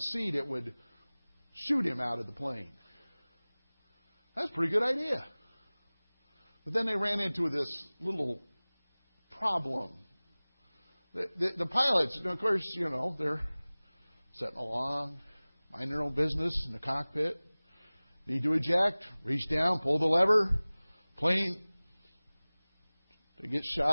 this meeting, I'm going to show you how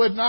worth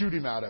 to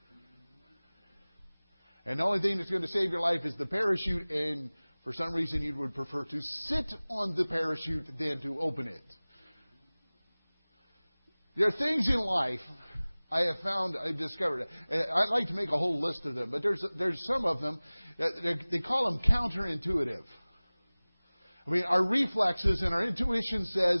some of them, it, it becomes counterintuitive. I mean, our reflexes and our intuition says,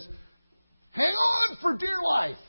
hang on for dear life.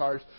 her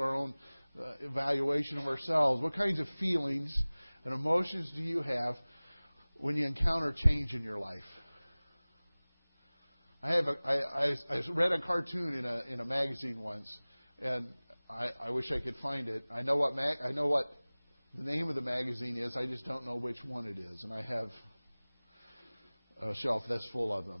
forward on.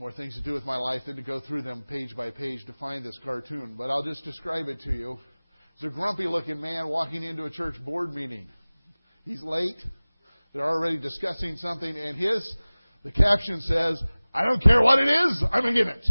When things do align, then it goes through that page by page find this cartoon. Well, this was kind of a table. So nothing like a man walking into a church board meeting. He's late. Everybody discussing something it is. The caption says, I don't care what it is, I'm going to do it.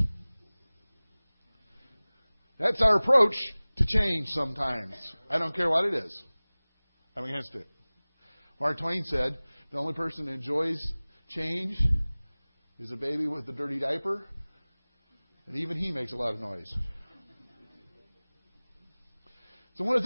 That's our approach to change something.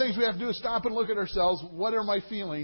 To start to look at ourselves. What are my feelings?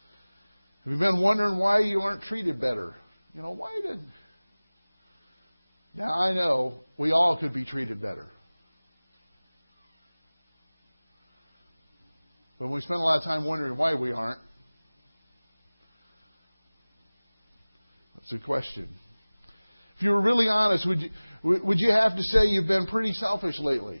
Lately.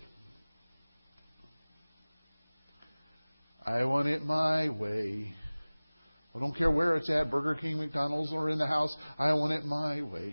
I want to my way. I care where it's at, where it's in the couple, where it's house. I to my way.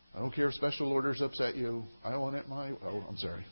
I don't care special he'll tell you. I don't want to get my way. I'm sorry.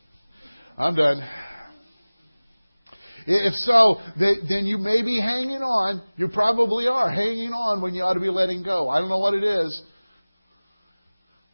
And so, they, they get to be hanging on. You probably are hanging on without you letting go. I don't know what it is.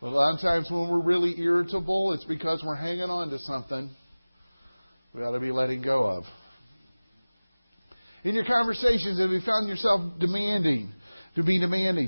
But a lot of times when we're really irritable, if we got to hang on to something, you know, we let it go of. If you find yourself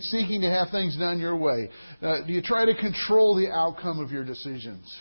seeking to have things done your way, you try to control the outcome of your decisions,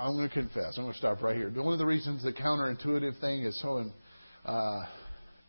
I'll look at that. Here. One of the reasons to me is so uh,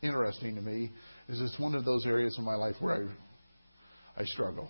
interested in me is one of those areas of my life where I struggle.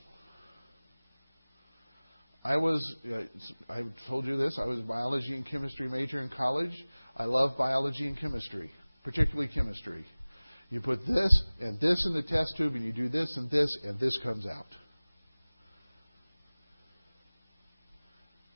I was, I told you this, I was biology and chemistry major in college. I love biology and chemistry, particularly chemistry. You put this and this in the test tube, and you do this and this, and this comes out.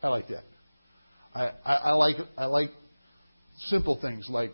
Like it. I, I, I like, I like simple things like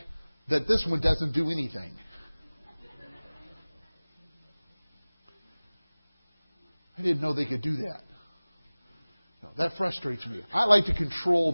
that doesn't to. You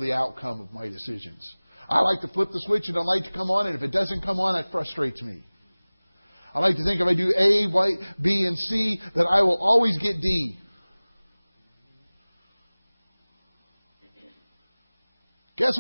the outcome of my decisions? I to the that doesn't me. I that I will always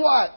what?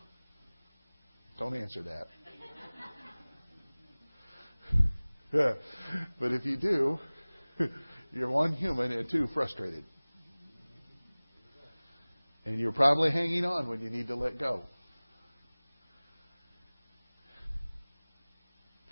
Not going to get when you need to let go.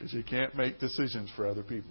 Because you can't make decisions for other people.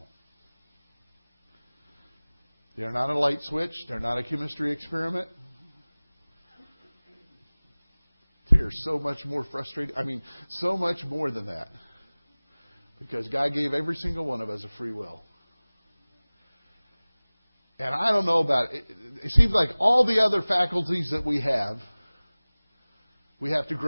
You ever like a mixture? How do you illustrate that? so much more. I mean, so much more than that. But you might be every single one of them free will. And I don't know about it seems like all the other faculties that we have,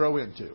into.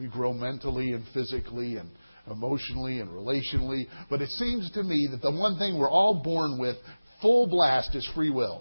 You know, mentally and physically and emotionally and relationally. And it seems to me that we're all born with full blast this free will.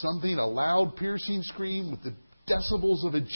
something a loud, piercing scream with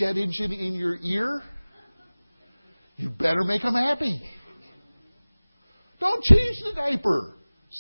intensity in your ear. You be listening. Don't take it for granted.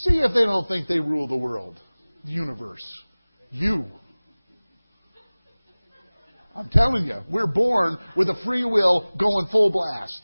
See how they don't make the world, universe, you. I'm telling you, we're born with a free will, with a full lives.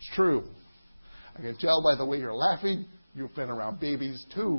It's true. I can tell that when you're laughing, you're thinking, too.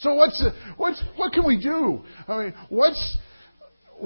So what, what can we do? What,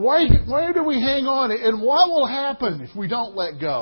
what, what do we hang on to? What will happen if we don't let go?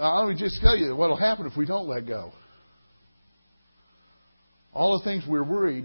Now, let me just tell you what happens if we don't let go. All the things we're worried.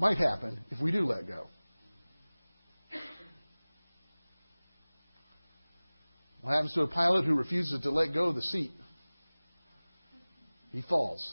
What happens if we do let go? Perhaps the power and refuses to let go of the seat. He falls.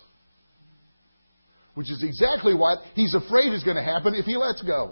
Which what he's afraid is going to happen if he doesn't go.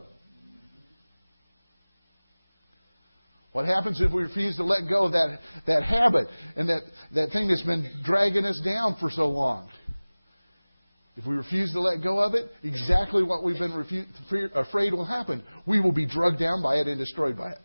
Whatever he's afraid he's going to go, that, that happened, and that the thing is going to drag him down for so long. And we're getting let go of it, exactly what we need to be afraid will happen. We will be dragged down like it is going to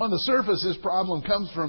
One of the services problem comes from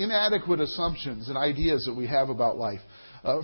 inadequate assumptions and ideas that we have of our life.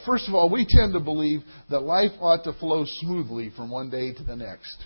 First of all, we tend to believe that life ought to smoothly from one day to the next.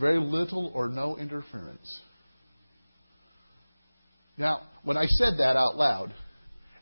Very little or no interference. Now, when I said that out loud,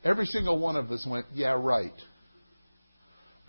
every single one of us went, yeah, right.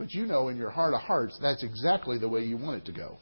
And you know, in your heart, that's exactly the way you want it to go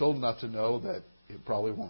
to let you know that it's going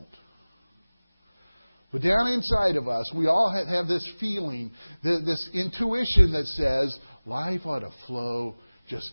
Other side was, we all have this feeling, with this intuition that says, I want to flow just.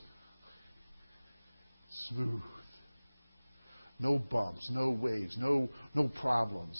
No bumps, no waves, no, no problems.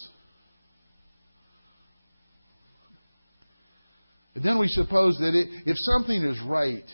We suppose that if something is right,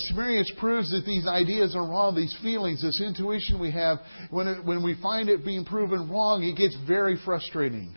this really. These ideas are with students. This information we have, when we find it being proven wrong, it gets very frustrating.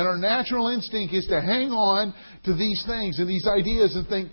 And actually, the end point of these things is that ideas that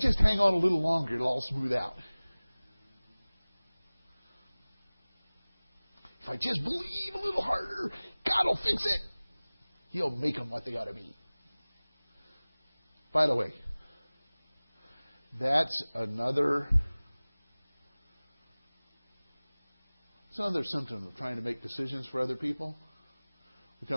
they hang on a little longer.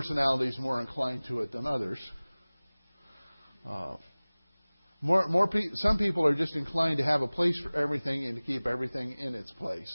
especially on these murder claims, but the others. Uh, However, some people are just inclined to place everything and keep everything in its place.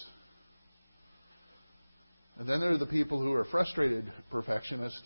And then there's the people who are frustrated, perfectionists,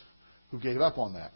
who give up on that.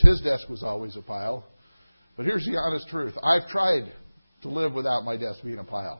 agenda and phones of power. And here's the minister, I've tried to live without the destiny of power.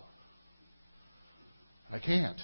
I can't.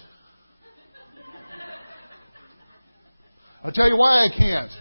I tell you what, I can't.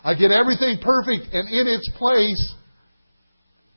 I did everything perfect in his place.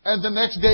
And the next day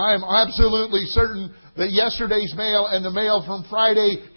Thank you. yesterday's the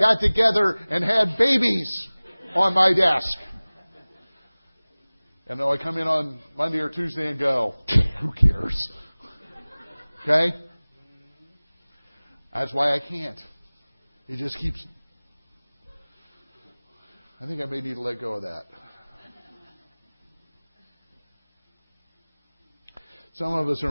got together.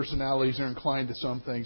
personalities are quite and so forth.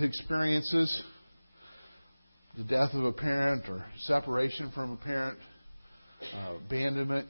Experiences, the death of a parent or separation from a parent, abandonment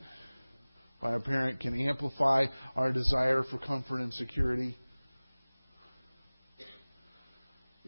of a parent can amplify our desire for comfort and security.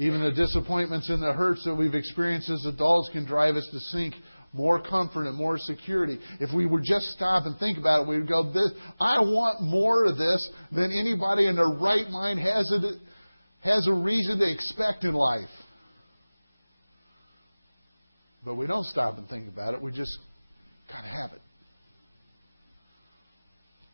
Even a disappointment in the hurts of these experiences evolve in us to seek more comfort, more security. If we resist God and think about it, we go, I want more of this.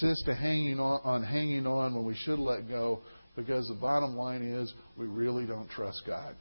Seems to hanging on, uh, hanging on we should let go because the bottom line is we really don't trust God.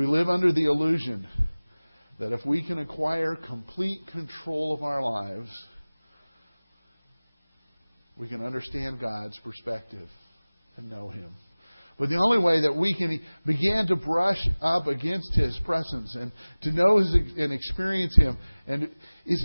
We live under the illusion that if we can acquire complete control of our lives, we can understand God's perspective. But knowing that we, we had to brush up against His presence and to know that we can experience Him,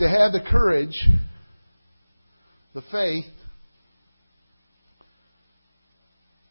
to have the courage, the faith,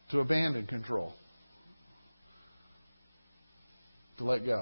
to abandon control. To let go.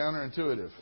Counterintuitive.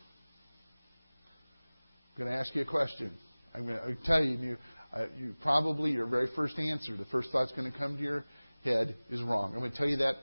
I ask you a question. And when I'm saying that you probably are going to understand it because that's going to come here, and you're wrong. I'm going to tell you that.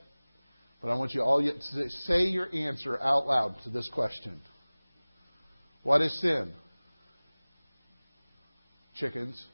But I want you all to say, say your answer out loud to this question. What is sin? Chickens.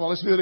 What is good here? What is sin? Chicken being good. Doing wrong. Sin is doing wrong. Is that what? Is there what I'm getting at?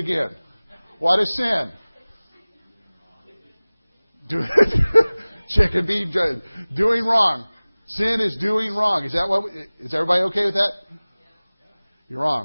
Wrong.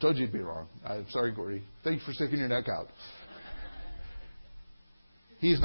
Don't take it wrong. I'm sorry for you. Thanks for being my God. He is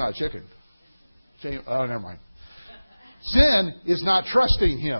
is not trusting Him.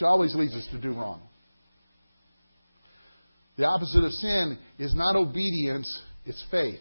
That was what is to do wrong. Not so sin is not obedience, it's faith.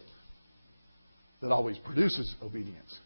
That always produces obedience.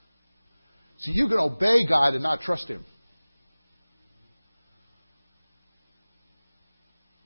So you will obey God, not personally.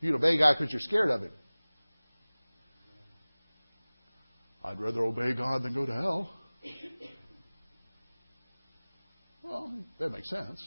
You obey God with your spirit. I'm not going to obey God with my mouth. Well, that makes sense.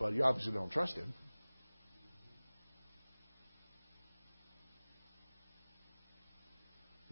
But you have to know right.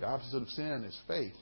Absolute sin is faith.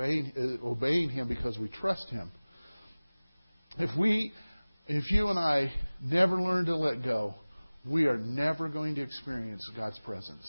Obeying is obeying Him because you trust Him. If we, if you and I never learn to let go, we are never going to experience God's presence.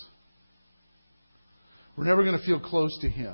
We're never going to feel close to Him.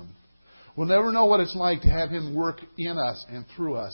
We'll never know what it's like to have His work in us and through us,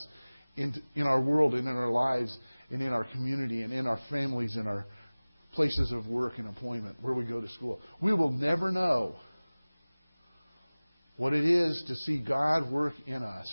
in, in our world, in our lives, in our community, in our families, in our places of work, and where we go to school. We will never know what it is to see God work in us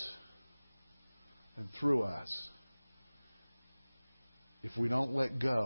and through us. If we don't let go,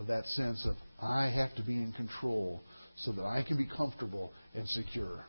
and that sense of finally to be in control, survive to be comfortable and secure.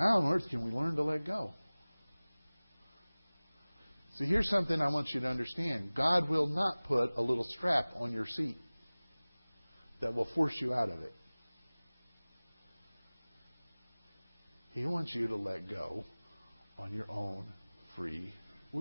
How hard can we learn to let go? And there's something I want you to understand. God will not put a little strap on your feet that will hurt you under it. He wants you to let go of your own free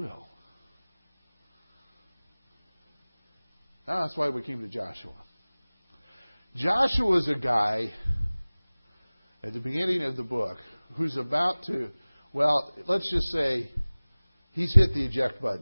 will. God played with you in Joshua. Joshua the guy at the beginning of the book was about to, well, let's just say, he said he can't run.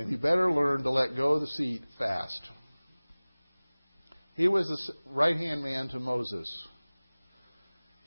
And he better learn to let go of feet fast. He was right hand to Moses.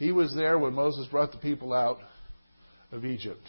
He was there when Moses brought the people out of Egypt.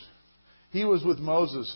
He was with Moses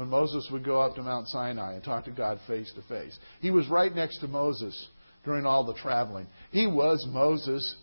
when Moses was going out on Sinai and talking about face to face. He was right next to Moses in all the family. He was Moses'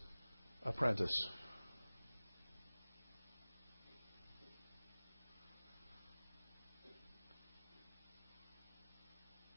apprentice.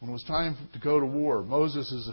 It was time to go to war. Moses is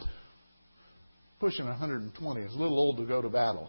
120 years old to go to battle.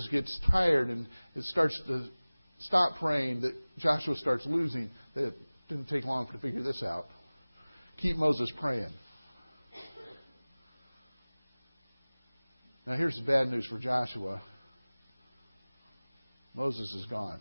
just gets tired and starts to stop fighting, but Joshua starts moving and, and take longer to figure this out. Keep Moses praying. Where's standard for Joshua? Moses is gone.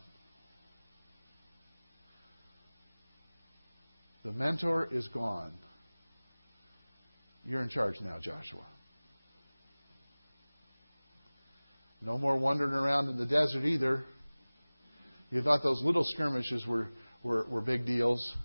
And that Jordan is gone. You're in charge now, Joshua. Don't be wandering around in the desert either. Thought those little skirmishes were, were, were big deals.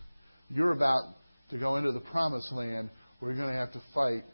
You're about to go into the promised land. You're going to have to fight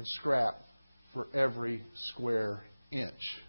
this trap for every square inch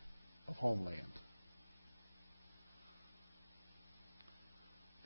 of land.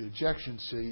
And you see,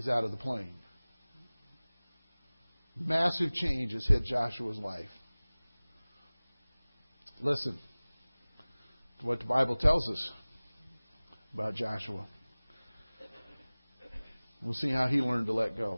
is out of the plane. Massive changes in Joshua's life. Listen, what the Bible tells us about Joshua. Once again, he learned to let go.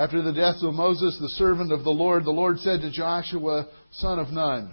After the death of Moses, the servant of the Lord, the Lord said to Joshua, son of Nun,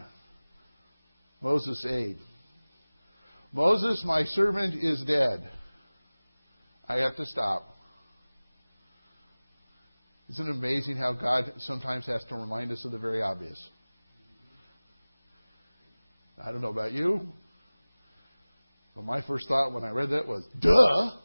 Moses came. Moses, my servant, is dead. I have to stop. Isn't it amazing how God sometimes has to remind us of the realities? I don't know about you. When I first got one, I heard that it was, duh!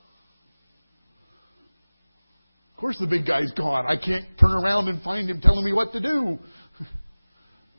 What's the big deal? I can't turn around and think and tell you what to do.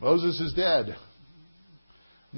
Moses is dead.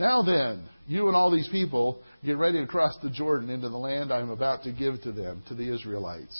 And then, you and all these people, you're going to cross the Jordan to the land that I'm about to give to them, to the Israelites.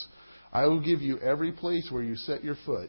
I will give you every place where you set your foot,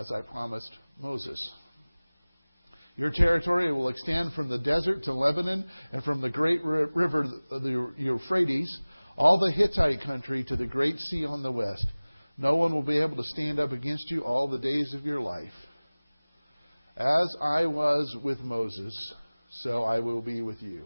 as I promised Moses. Your territory will extend from the desert to Lebanon, and from the first river of the Euphrates, all the Hittite country to the great sea of the north. No one will be able to speak up against you all the days of your life. As I was with Moses, so I will be with you.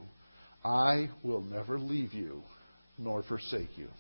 I will never leave you nor forsake you.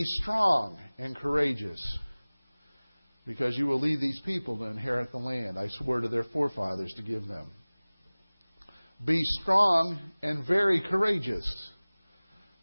Be strong and courageous, because you will lead these people when have the land I swore to their forefathers to give them. Be strong and very courageous.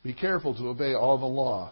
Be careful to obey all the law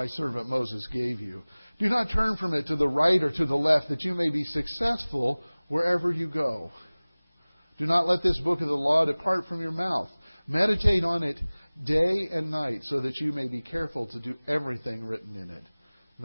and swear that Moses gave you. Do not turn from to the right or to the left, that you may be successful wherever you go. Do not let this book of the law depart from your mouth. Meditate on it day and night, so that you may be careful to do everything written in it.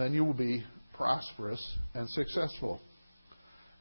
Then you will be prosperous and successful.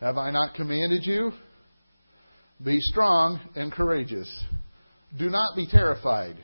Have I not commanded you? Strong and courageous. Do not be terrified.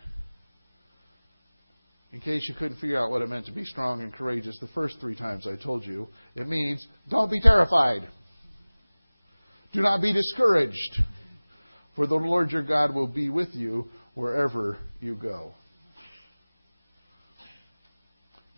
Case you to be strong and courageous, the first God you, don't be terrified. Do not be discouraged. For the Lord your God will be with you wherever you go.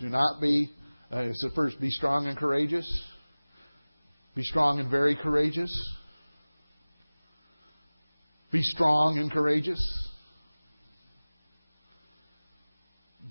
Do not be, like the first, strong and courageous. Strong and very courageous. Be strong and courageous.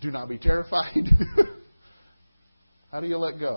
Do not be terrified. How do you let go?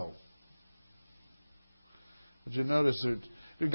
You notice that to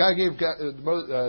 to one of the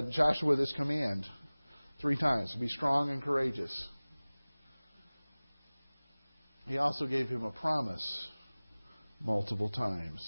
to be and courageous. He also gave a promise multiple times.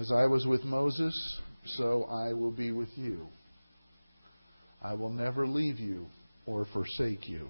As I was with Moses, so I will be with you. I will never leave you forsake you.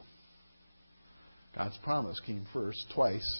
That promise came first place.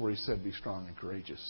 What is it? Be strong and.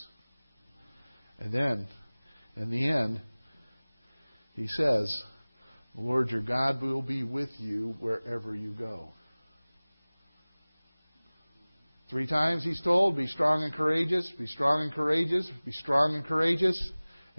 And then, at the end, he says, Lord, your God will be with you wherever you go. Your God is told, be strong and courageous, be strong and courageous, be strong and courageous.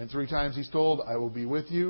Your God is told, I will be with you,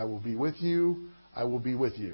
I will be with you, I will be with you.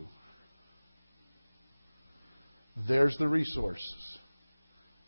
There's the resource.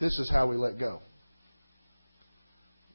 This is how we let go.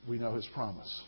You know his promise.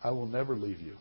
I will never leave you.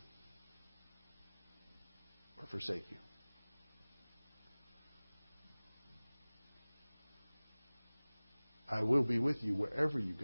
I will be with you wherever you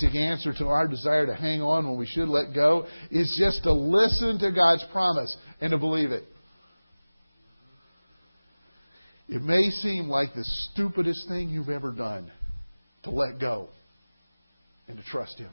the answer is right our name on when we should let go. It's just to listen to God's promise and believe it. It may seem like the stupidest thing you've ever done to let go and to trust Him.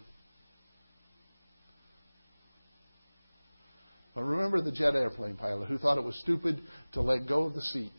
Remember the guy I went by, I'm a stupid to let go of the seat.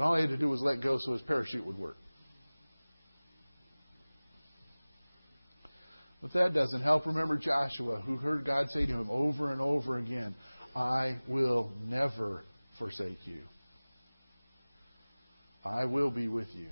God was let go so special with Have a number Joshua who heard God say over and over again, I will never forsake you. I will be with you.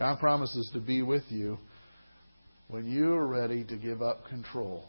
God promises to be with you when you're ready to give up control.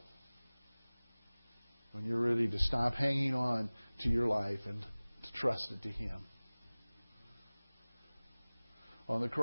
When you're ready to stop hanging on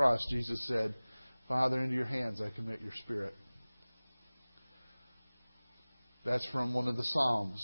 cross, Jesus said, I'm going to give you that make your spirit. That's from one of the Psalms.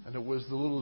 And it was all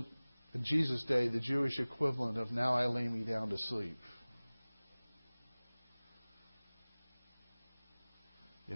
Jesus' day, the Jewish equivalent of violating on the sleep.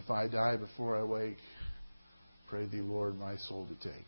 If I die before I wake, then you order my soul to take.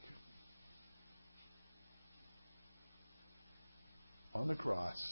On the cross,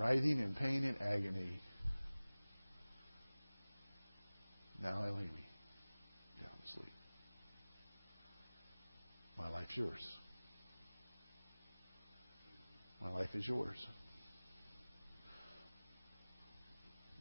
not anything in pain and agony, violating on sleep. On that choice. I like his words.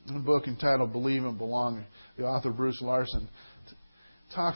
In the book of John, Believe and Belong, Robert Bruce Larson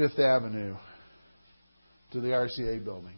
Avenue to the Harris State Building.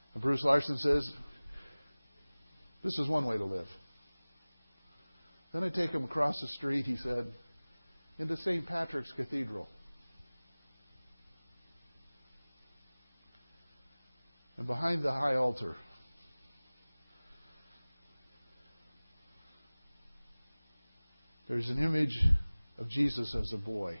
Jesus as a form of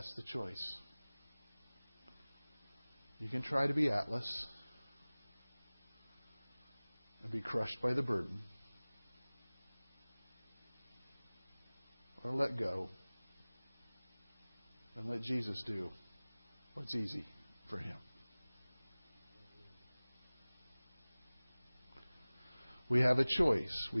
choice.